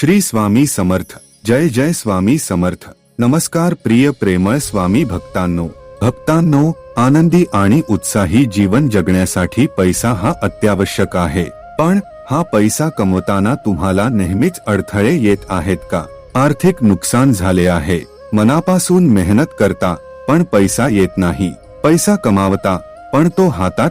श्री स्वामी समर्थ. जय जय स्वामी समर्थ. नमस्कार प्रिय प्रेमळ स्वामी भक्तांनो. भक्तांनो आनंदी आणि उत्साही जीवन जगण्यासाठी पैसा हा अत्यावश्यक आहे. पण हा पैसा कमवताना तुम्हाला नेहमीच अडथळे येत आहेत का? आर्थिक नुकसान झाले आहे. मनापासून मेहनत करता पण पैसा येत नाही. पैसा कमावता पण तो हातात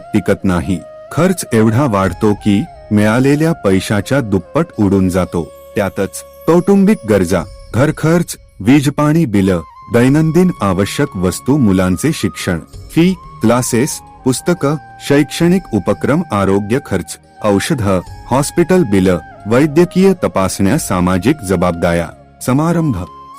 टिकत नाही. खर्च एवढा वाढतो की मिळालेल्या पैशाच्या दुप्पट उडून जातो. त्यातच कौटुंबिक गरजा घर खर्च वीज पाणी बिल दैनंदिन आवश्यक वस्तू मुलांचे शिक्षण फी क्लासेस पुस्तकं शैक्षणिक उपक्रम आरोग्य खर्च औषध हॉस्पिटल बिल वैद्यकीय तपासण्या सामाजिक जबाबदाऱ्या समारंभ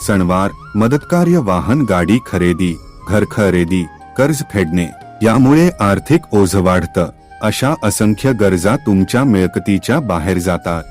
सणवार मदतकार्य वाहन गाडी खरेदी घर खरेदी कर्ज फेडणे यामुळे आर्थिक ओझ वाढतं. अशा असंख्य गरजा तुमच्या मिळकतीच्या बाहेर जातात.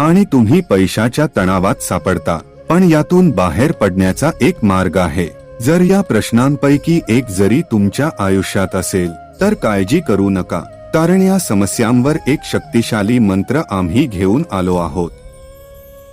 आणि तुम्ही पैशाच्या तणावात सापडता. पण यातून बाहेर पडण्याचा एक मार्ग आहे. जर या प्रश्नांपैकी एक जरी तुमच्या आयुष्यात असेल तर काळजी करू नका. कारण या समस्यांवर एक शक्तिशाली मंत्र आम्ही घेऊन आलो आहोत.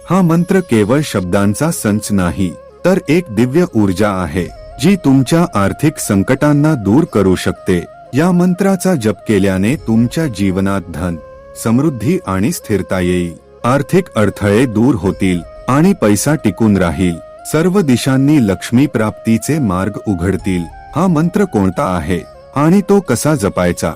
हा मंत्र केवळ शब्दांचा संच नाही तर एक दिव्य ऊर्जा आहे जी तुमच्या आर्थिक संकटांना दूर करू शकते. या मंत्राचा जप केल्याने तुमच्या जीवनात धन समृद्धी आणि स्थिरता येईल. आर्थिक अडथळे दूर होतील आणि पैसा टिकून राहील. सर्व दिशांनी लक्ष्मी प्राप्तीचे मार्ग उघडतील. हा मंत्र कोणता आहे? आणि तो कसा जपायचा?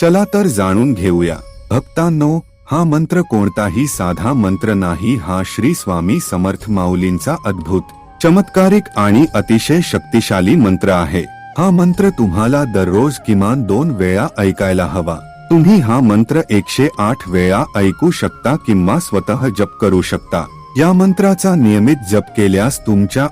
चला तर जाणून घेऊया. भक्तांनो हा मंत्र कोणताही साधा मंत्र नाही हा श्री स्वामी समर्थ माऊलींचा अद्भुत चमत्कारिक आणि अतिशय शक्तिशाली मंत्र आहे. हा मंत्र तुम्हाला दररोज किमान दोन वेळा ऐकायला हवा. तुम्ही हा मंत्र एकशे आठ वेळा ऐकू शकता किंवा स्वतः जप करू शकता. या मंत्राचा नियमित जप केल्यास तुमच्या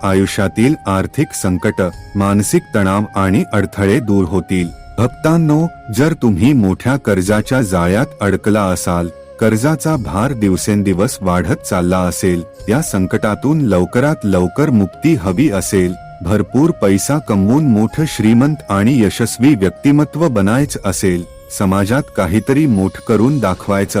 आयुष्यातील आर्थिक संकट मानसिक तणाव आणि अडथळे दूर होतील. भक्तांनो जर तुम्ही मोठ्या कर्जाच्या जाळ्यात अडकला असाल कर्जाचा भार दिवसेंदिवस वाढत चालला असेल या संकटातून लवकरात लवकर मुक्ती हवी असेल भरपूर पैसा कमवून मोठं श्रीमंत आणि यशस्वी व्यक्तिमत्व बनायचं असेल समाजात काहीतरी मोठ करून दाखवायचं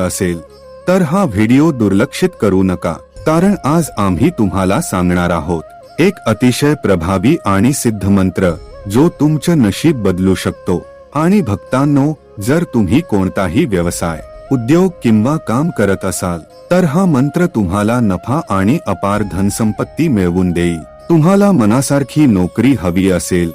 असेल तर हा व्हिडिओ दुर्लक्षित करू नका कारण आज आम्ही तुम्हाला सांगणार आहोत. एक अतिशय प्रभावी आणि सिद्ध मंत्र जो तुमचं नशीब बदलू शकतो. आणि भक्तांनो जर तुम्ही कोणताही व्यवसाय उद्योग किंवा काम करत असाल तर हा मंत्र तुम्हाला नफा आणि अपार धनसंपत्ती मिळवून देईल. तुम्हाला मनासारखी नोकरी हवी असेल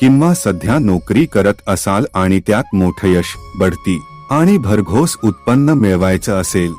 किंवा सध्या नोकरी करत असाल आणि त्यात मोठं यश बढती आणि भरघोस उत्पन्न मिळवायचं असेल.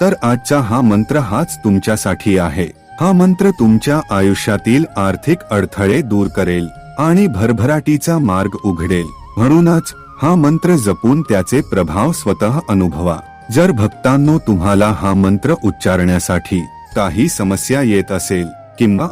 तर आजचा हा मंत्र हाच तुमच्यासाठी आहे. हा मंत्र तुमच्या आयुष्यातील आर्थिक अडथळे दूर करेल आणि भरभराटीचा मार्ग उघडेल. म्हणूनच हा मंत्र जपून त्याचे प्रभाव स्वतः अनुभवा. जर भक्तांनो तुम्हाला हा मंत्र उच्चारण्यासाठी काही समस्या येत असेल किंवा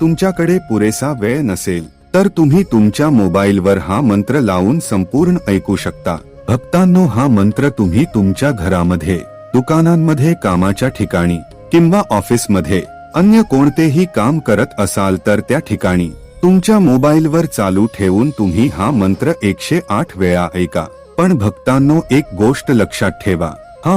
तुमच्याकडे पुरेसा वेळ नसेल तर तुम्ही तुमच्या मोबाईलवर हा मंत्र लावून संपूर्ण ऐकू शकता. भक्तांनो हा मंत्र तुम्ही तुमच्या घरामध्ये दुकानांमध्ये कामाच्या ठिकाणी किंवा ऑफिसमध्ये अन्य कोणतेही काम करत असाल तर त्या ठिकाणी तुमच्या मोबाईलवर चालू ठेवून तुम्ही हा मंत्र एकशे आठ वेळा ऐका. पण भक्तांनो एक गोष्ट लक्षात ठेवा. हा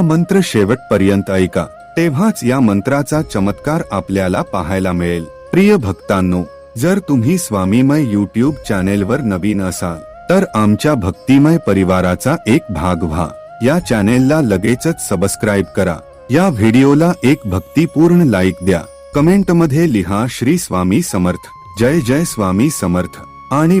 मंत्र शेवटपर्यंत ऐका. तेव्हाच या मंत्राचा चमत्कार आपल्याला पाहायला मिळेल. प्रिय भक्तांनो जर तुम्ही स्वामीमय यूट्यूब चॅनेलवर नवीन असाल तर आमच्या भक्तिमय परिवाराचा एक भाग व्हा. या चॅनेलला लगेचच सबस्क्राईब करा. या व्हिडिओला एक भक्तिपूर्ण लाईक द्या. कमेंटमध्ये लिहा श्री स्वामी समर्थ. जय जय स्वामी समर्थ. आणि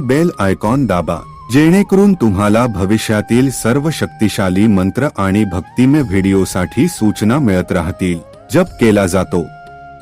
बेल आयकॉन दाबा. जेणेकरून तुम्हाला भविष्यातील सर्व शक्तिशाली मंत्र आणि भक्तिमय व्हिडिओसाठी सूचना मिळत राहतील. जप केला जातो.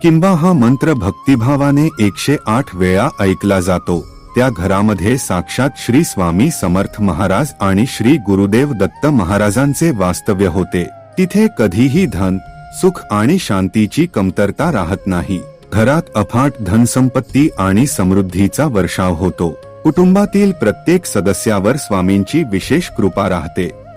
किंवा हा मंत्र भक्तिभावाने एकशे आठ वेळा ऐकला जातो. त्या घरामध्ये साक्षात श्री स्वामी समर्थ महाराज आणि श्री गुरुदेव दत्त महाराजांचे वास्तव्य होते. तिथे कधीही धन सुख आणि शांतीची कमतरता राहत नाही. घरात अफाट धनसंपत्ती आणि समृद्धीचा वर्षाव होतो. कुटुंबातील प्रत्येक सदस्यावर स्वामींची विशेष कृपा राहते.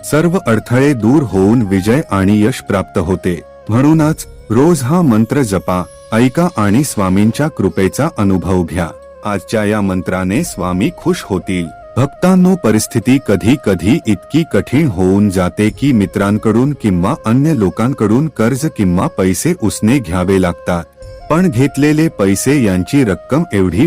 सर्व अडथळे दूर होऊन विजय आणि यश प्राप्त होते. म्हणूनच रोज हा मंत्र जपा ऐका आणि स्वामींच्या कृपेचा अनुभव घ्या. आजच्या या मंत्राने स्वामी खुश होतील. भक्तांनो परिस्थिती कधी कधी इतकी कठीण होऊन जाते की मित्रांकडून किंवा अन्य लोकांकडून कर्ज किंवा पैसे उसने घ्यावे लागतात. पण घेतलेले पैसे यांची रक्कम एवढी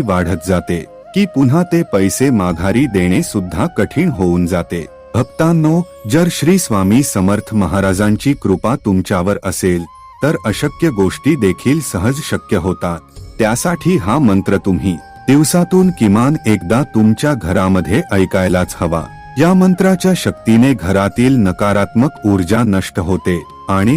वाढत जाते की पुन्हा ते पैसे माघारी देणे सुद्धा कठीण होऊन जाते. भक्तांनो जर श्री स्वामी समर्थ महाराजांची कृपा तुमच्यावर असेल तर अशक्य गोष्टी देखील सहज शक्य होतात. त्यासाठी हा मंत्र तुम्ही दिवसातून किमान एकदा तुमच्या घरामध्ये ऐकायलाच हवा. या मंत्राच्या शक्तीने घरातील नकारात्मक ऊर्जा नष्ट होते आणि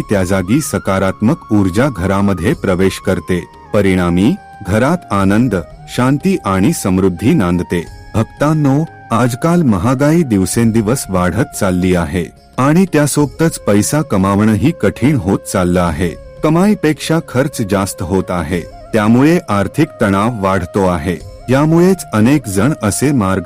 त्या जागी सकारात्मक ऊर्जा घरामध्ये प्रवेश करते. परिणामी घरात आनंद शांती आणि समृद्धी नांदते. भक्तांनो आजकाल महागाई दिवसेंदिवस वाढत चालली आहे आणि त्यासोबतच पैसा कमावणंही कठीण होत चाललं आहे. कमाईपेक्षा खर्च जास्त होत आहे. त्यामुळे आर्थिक तणाव वाढतो आहे. यामुळेच अनेक जण असे मार्ग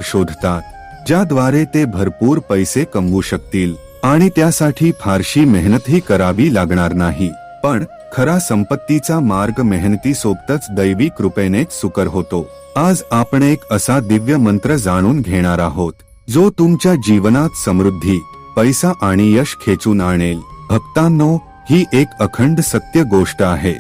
शोधतात ज्याद्वारे ते भरपूर पैसे कमवू शकतील आणि त्यासाठी फारशी मेहनतही करावी लागणार नाही. पण खरा संपत्तीचा मार्ग मेहनती सोबतच दैवी कृपेनेच सुकर होतो. आज आपण एक असा दिव्य मंत्र जाणून घेणार आहोत जो तुमच्या जीवनात समृद्धी पैसा आणि यश खेचून आणेल. भक्तांनो ही एक अखंड सत्य गोष्ट आहे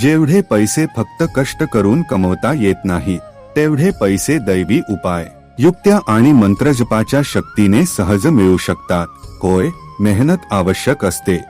जेवढे पैसे फक्त कष्ट करून कमवता येत नाही तेवढे पैसे दैवी उपाय. युक्त्या आणि मंत्रजपाच्या शक्तीने सहज मिळू शकतात. होय मेहनत आवश्यक असते.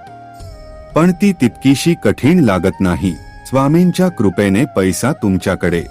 पण ती तितकीशी कठीण लागत नाही. स्वामींच्या कृपेने पैसा तुमच्याकडे.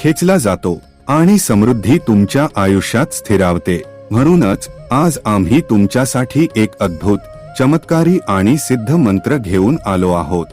खेचला जातो आणि समृद्धी तुमच्या आयुष्यात स्थिरावते. म्हणूनच आज आम्ही तुमच्यासाठी एक अद्भुत चमत्कारी आणि सिद्ध मंत्र घेऊन आलो आहोत.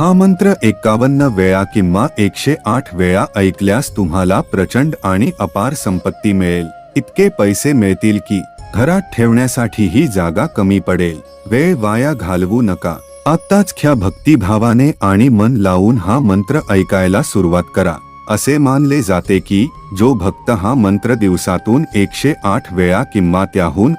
हा मंत्र एकावन्न वेळा किंवा एकशे आठ वेळा ऐकल्यास तुम्हाला प्रचंड आणि अपार संपत्ती मिळेल. इतके पैसे मिळतील की घरात ठेवण्यासाठीही जागा कमी पडेल. वेळ वाया घालवू नका. आत्ताच ख्या भक्तिभावाने आणि मन लावून हा मंत्र ऐकायला सुरुवात करा. असे मानले जाते की जो भक्त हा मंत्र दिवसातून एकशे आठ वेळा किंवा त्याहून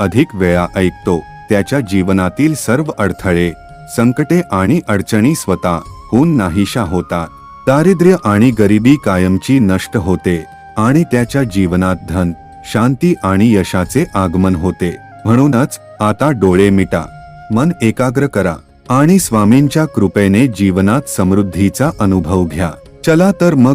अधिक वेळा ऐकतो त्याच्या जीवनातील सर्व अडथळे संकटे आणि अडचणी स्वतःहून नाहीशा होतात. दारिद्र्य आणि गरिबी कायमची नष्ट होते आणि त्याच्या जीवनात धन शांती आणि यशाचे आगमन होते. म्हणूनच आता डोळे मिटा मन एकाग्र करा आणि स्वामींच्या कृपेने जीवनात समृद्धीचा अनुभव घ्या. चला तर मग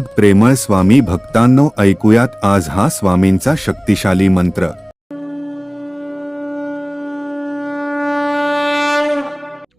प्रेमळ स्वामी भक्तांनो ऐकूयात आज हा स्वामींचा शक्तिशाली मंत्र.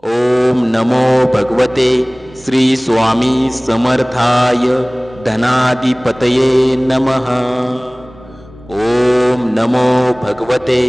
ओम नमो भगवते श्री स्वामी समर्थाय धनाधिपतये नमः. नमो भगवते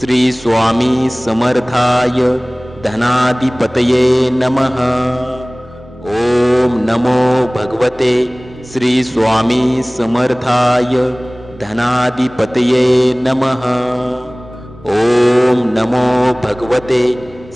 श्री स्वामी समर्थाय धनाधिपतये नमः। ओम नमो भगवते श्री स्वामी समर्थाय धनाधिपतये नमः। ओम नमो भगवते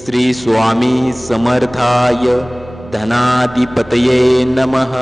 श्री स्वामी समर्थाय धनाधिपतये नमः।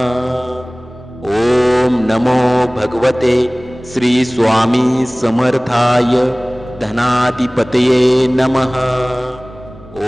ओम नमो भगवते श्री स्वामी समर्थाय धनाधिपतये नमः।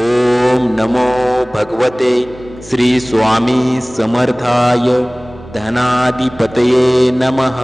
ओम नमो भगवते श्री स्वामी समर्थाय धनाधिपतये नमः।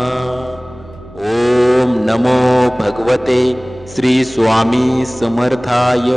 ओम नमो भगवते श्री स्वामी समर्थाय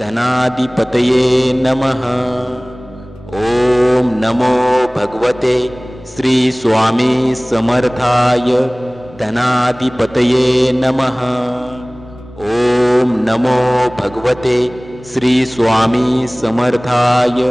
धनाधिपतये नमः। ओम नमो भगवते श्री स्वामी समर्थाय धनाधिपतये नमः। ओम नमो भगवते श्री स्वामी समर्थाय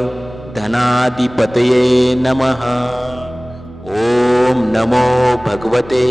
धनाधिपतये नमः। ओम नमो भगवते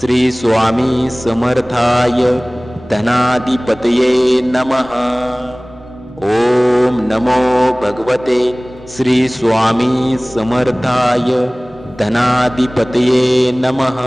श्री स्वामी समर्थाय धनाधिपतये नमः। ओम नमो भगवते श्री स्वामी समर्थाय धनाधिपतये नमः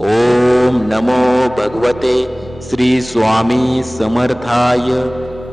ओम नमो भगवते श्री स्वामी समर्थाय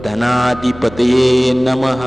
धनाधिपतये नमः।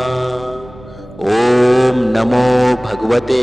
ओम नमो भगवते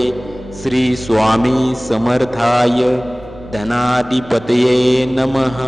श्री स्वामी समर्थाय धनाधिपतये नमः।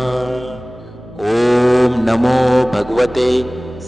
ओम नमो भगवते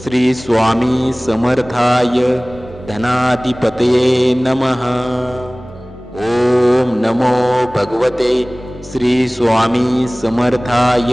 श्री स्वामी समर्थाय धनाधिपतये नमः। ओम नमो भगवते श्री स्वामी समर्थाय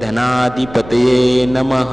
धनाधिपतये नमः।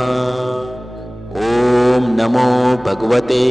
ॐ नमो भगवते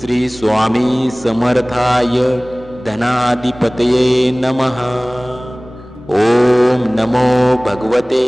श्री स्वामी समर्थाय धनाधिपतये नमः। ॐ नमो भगवते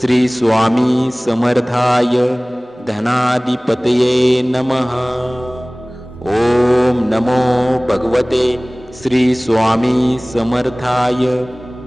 श्री स्वामी समर्थाय धनाधिपतये नमः। ॐ नमो भगवते श्री स्वामी समर्थाय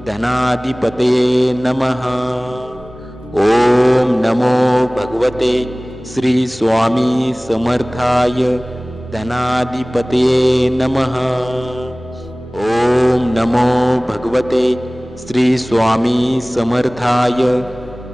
धनाधिपतये नमः। ॐ नमो भगवते श्री स्वामी समर्थाय धनाधिपतये नमः। ॐ नमो भगवते श्री स्वामी समर्थाय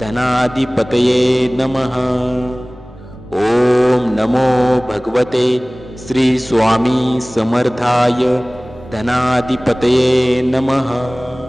धनाधिपतये नमः। ॐ नमो भगवते श्री स्वामी समर्थाय धनाधिपतये नमो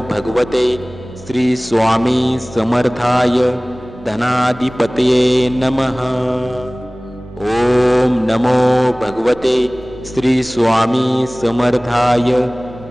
भगवते श्री स्वामी समर्थाय धनाधिपतये नमः। ॐ नमो भगवते श्री स्वामी समर्थाय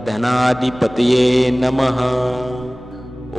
धनाधिपतये नमः।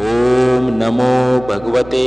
ॐ नमो भगवते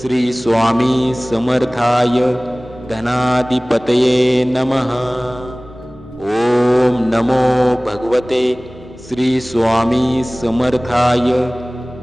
श्री स्वामी समर्थाय धनाधिपतये नमः। ॐ नमो भगवते श्री स्वामी समर्थाय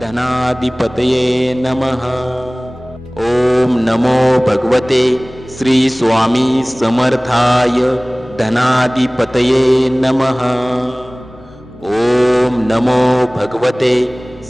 धनाधिपतये नमः। ॐ नमो भगवते श्री स्वामी समर्थाय धनाधिपतये नमः। ॐ नमो भगवते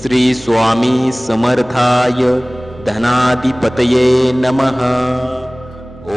श्री स्वामी समर्थाय धनाधिपतये नमः।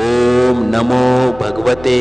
ॐ नमो भगवते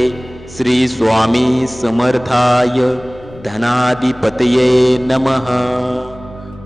श्री स्वामी समर्थाय धनाधिपतये नमः।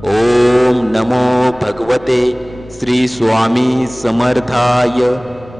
ॐ नमो भगवते श्री स्वामी समर्थाय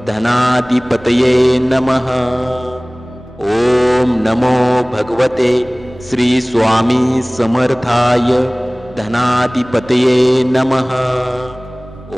धनाधिपतये नमः। ॐ नमो भगवते श्री स्वामी समर्थाय धनाधिपतये नमः।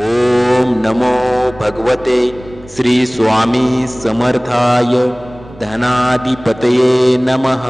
ॐ नमो भगवते श्री स्वामी समर्थाय धनाधिपतये नमः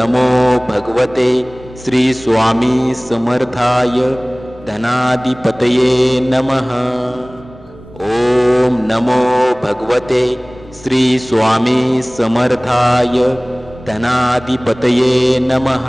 नमो भगवते श्री स्वामी समर्थाय धनाधिपतये नमः। ॐ नमो भगवते श्री स्वामी समर्थाय धनाधिपतये नमः।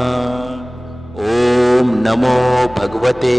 ॐ नमो भगवते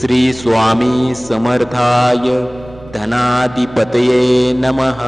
श्री स्वामी समर्थाय धनाधिपतये नमः।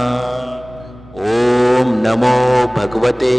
ॐ नमो भगवते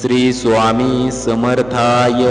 श्री स्वामी समर्थाय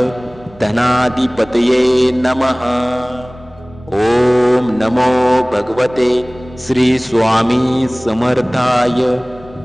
धनाधिपतये नमः। ॐ नमो भगवते श्री स्वामी समर्थाय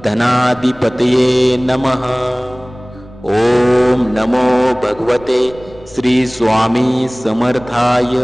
धनाधिपतये नमः। ॐ नमो भगवते श्री स्वामी समर्थाय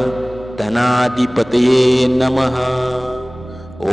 धनाधिपतये नमः।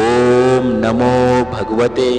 ॐ नमो भगवते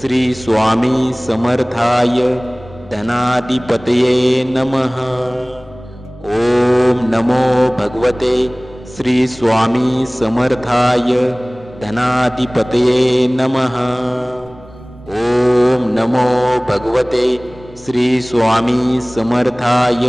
श्री स्वामी समर्थाय धनाधिपतये नमः। ॐ नमो भगवते श्री स्वामी समर्थाय धनाधिपतये नमः। ॐ नमो भगवते श्री स्वामी समर्थाय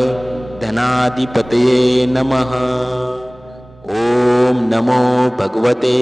धनाधिपतये नमः। ॐ नमो भगवते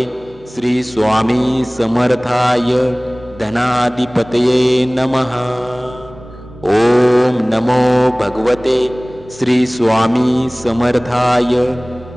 श्री स्वामी समर्थाय धनाधिपतये नमः भगवते श्री स्वामी समर्थाय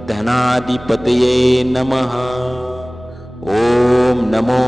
धनाधिपतये नमः। ॐ नमो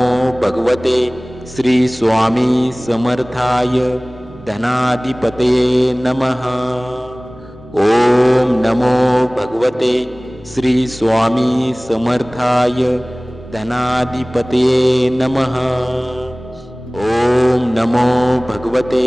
भगवते श्री स्वामी समर्थाय धनाधिपतये नमः। ॐ नमो भगवते श्री स्वामी समर्थाय धनाधिपतये नमः। ॐ नमो भगवते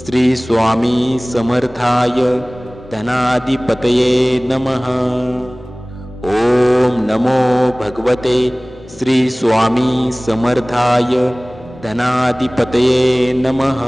श्री स्वामी समर्थाय धनाधिपतये नमः। ॐ नमो भगवते श्री स्वामी समर्थाय धनाधिपतये नमः।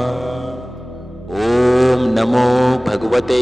ॐ नमो भगवते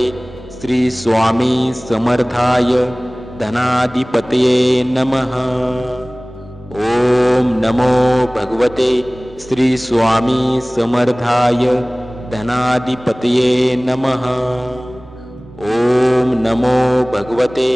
श्री स्वामी समर्थाय धनाधिपतये नमः। ॐ नमो भगवते श्री स्वामी समर्थाय धनाधिपतये नमः। नमो भगवते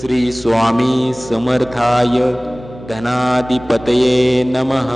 श्री स्वामी समर्थाय धनाधिपतये नमः।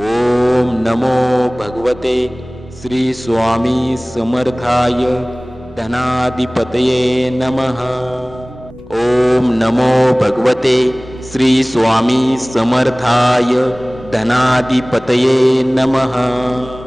ॐ नमो भगवते श्री स्वामी समर्थाय धनाधिपतये नमः। ॐ नमो भगवते श्री स्वामी समर्थाय धनाधिपतये नमः। ॐ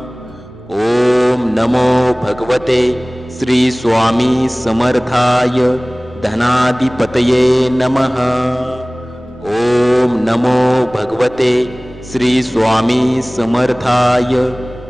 नमो भगवते श्री स्वामी समर्थाय धनाधिपतये नमः। ॐ नमो भगवते श्री स्वामी समर्थाय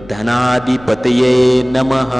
धनाधिपतये नमः।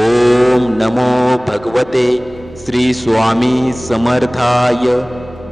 ॐ नमो भगवते श्री स्वामी समर्थाय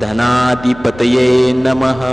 धनाधिपतये नमः।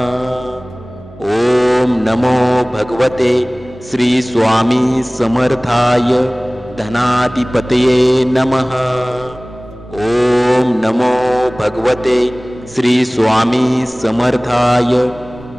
ॐ नमो भगवते श्री स्वामी समर्थाय धनाधिपतये नमः। ॐ नमो भगवते श्री स्वामी समर्थाय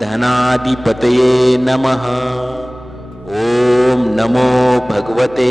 धनाधिपतये नमः। ॐ नमो भगवते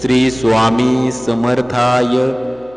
श्री स्वामी समर्थाय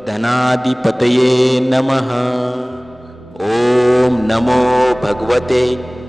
धनाधिपतये नमः। ॐ नमो भगवते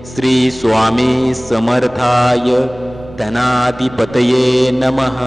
श्री स्वामी समर्थाय धनाधिपतये नमः।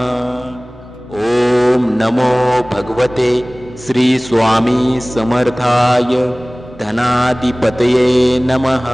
ॐ नमो भगवते श्री स्वामी समर्थाय धनाधिपतये नमः।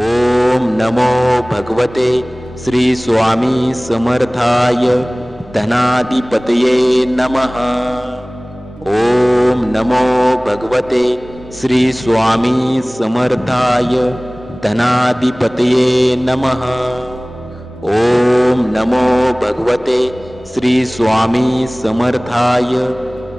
ॐ नमो भगवते श्री स्वामी समर्थाय धनाधिपतये नमः। ॐ नमो भगवते श्री स्वामी समर्थाय धनाधिपतये नमः नमो भगवते श्री स्वामी समर्थाय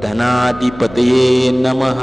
धनाधिपतये नमः।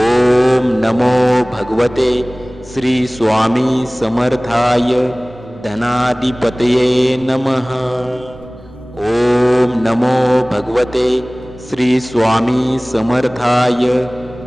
ॐ नमो भगवते श्री स्वामी समर्थाय धनाधिपतये नमः। ॐ नमो भगवते श्री स्वामी समर्थाय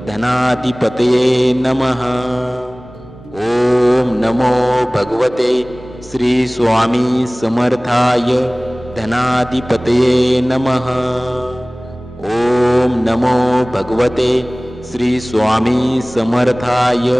धनाधिपतये नमः श्री स्वामी समर्थाय धनाधिपतये नमः। ॐ नमो भगवते श्री स्वामी समर्थाय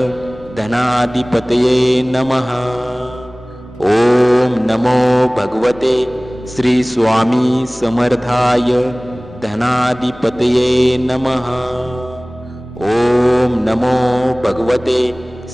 धनाधिपतये नमः। ॐ नमो भगवते श्री स्वामी समर्थाय धनाधिपतये नमः। ॐ नमो भगवते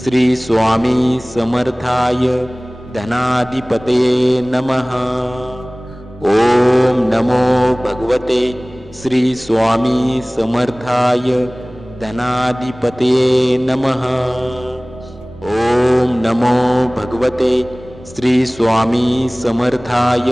श्री स्वामी समर्थाय धनाधिपतये नमः। ॐ नमो भगवते श्री स्वामी समर्थाय धनाधिपतये नमः। ॐ नमो भगवते श्री स्वामी समर्थाय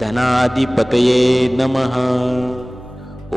धनाधिपतये नमः।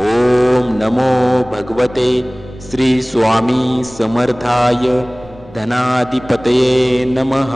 ॐ नमो भगवते श्री स्वामी समर्थाय धनाधिपतये नमः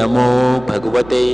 नमो भगवते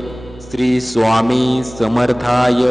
श्री स्वामी समर्थाय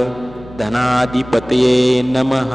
धनाधिपतये नमः।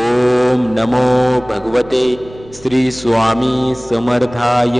ॐ नमो भगवते श्री स्वामी समर्थाय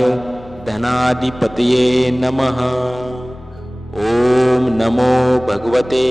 धनाधिपतये नमः। ॐ नमो भगवते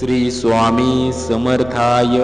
श्री स्वामी समर्थाय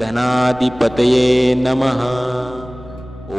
धनाधिपतये नमः।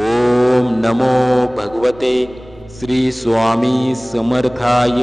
ॐ नमो भगवते श्री स्वामी समर्थाय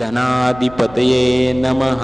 धनाधिपतये नमः।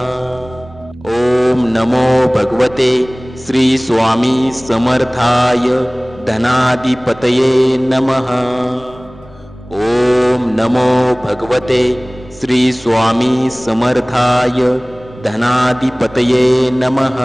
ॐ नमो भगवते श्री स्वामी समर्थाय धनाधिपतये नमः। ॐ नमो भगवते श्री स्वामी समर्थाय धनाधिपतये नमः।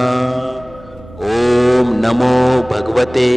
ॐ नमो भगवते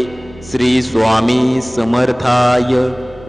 श्री स्वामी समर्थाय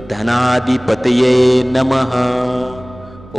धनाधिपतये नमः।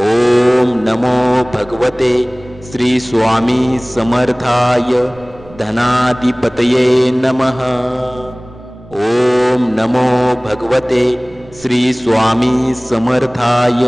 ॐ नमो भगवते श्री स्वामी समर्थाय धनाधिपतये नमः। ॐ नमो भगवते श्री स्वामी समर्थाय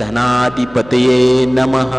धनाधिपतये नमः।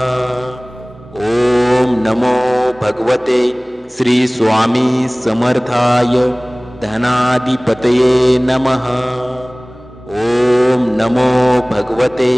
ॐ नमो भगवते श्री स्वामी समर्थाय धनाधिपतये नमः नमो भगवते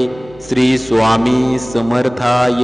श्री स्वामी समर्थाय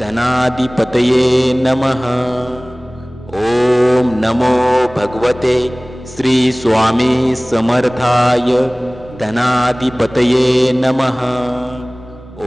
धनाधिपतये नमः। ॐ नमो भगवते श्रीस्वामी समर्थाय धनाधिपतये नमः।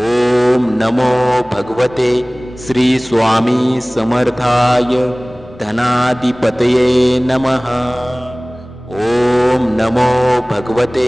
ॐ नमो भगवते श्रीस्वामी समर्थाय धनाधिपतये नमः। ॐ नमो भगवते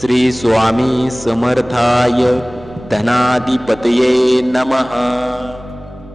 श्रीस्वामी समर्थाय धनाधिपतये नमः।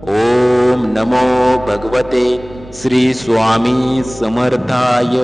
ॐ नमो भगवते श्रीस्वामी समर्थाय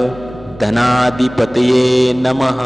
धनाधिपतये नमः।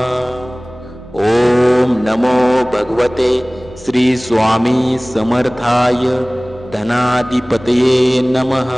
ॐ नमो भगवते श्रीस्वामी समर्थाय धनाधिपतये नमः।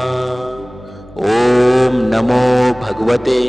ॐ नमो भगवते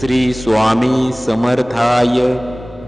श्रीस्वामी समर्थाय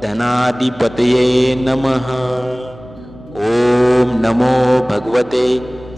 धनाधिपतये नमः। ॐ नमो भगवते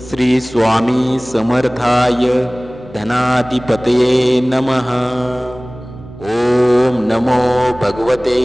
श्रीस्वामी समर्थाय धनाधिपतये नमः। ॐ नमो भगवते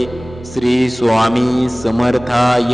श्रीस्वामी समर्थाय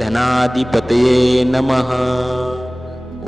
धनाधिपतये नमः।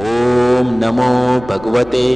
ॐ नमो भगवते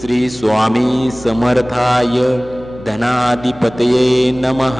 श्रीस्वामी समर्थाय धनाधिपतये नमः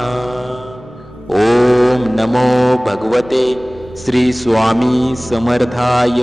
ॐ नमो भगवते श्रीस्वामी समर्थाय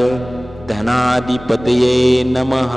धनाधिपतये नमः।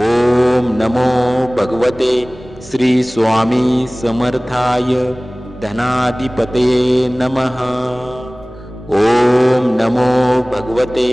ॐ नमो भगवते श्रीस्वामी समर्थाय धनाधिपतये नमः। ॐ नमो भगवते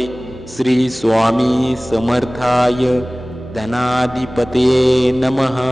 श्रीस्वामी समर्थाय धनाधिपतये नमः।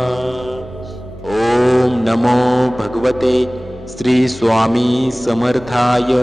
ॐ नमो भगवते श्रीस्वामी समर्थाय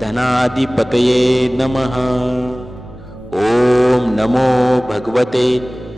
धनाधिपतये नमः। ॐ नमो भगवते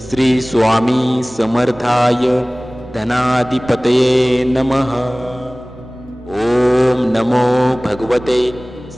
श्रीस्वामी समर्थाय धनाधिपतये नमः। ॐ नमो भगवते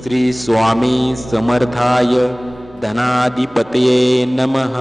श्रीस्वामी समर्थाय धनाधिपतये नमः।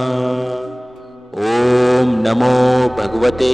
ॐ नमो भगवते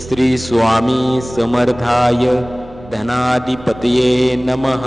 श्रीस्वामी समर्थाय धनाधिपतये नमः।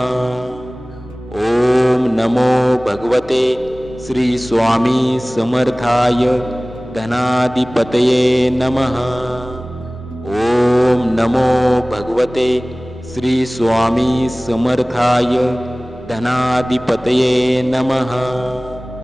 ॐ नमो भगवते श्रीस्वामी समर्थाय धनाधिपतये नमः। ॐ नमो भगवते श्रीस्वामी समर्थाय धनाधिपतये नमः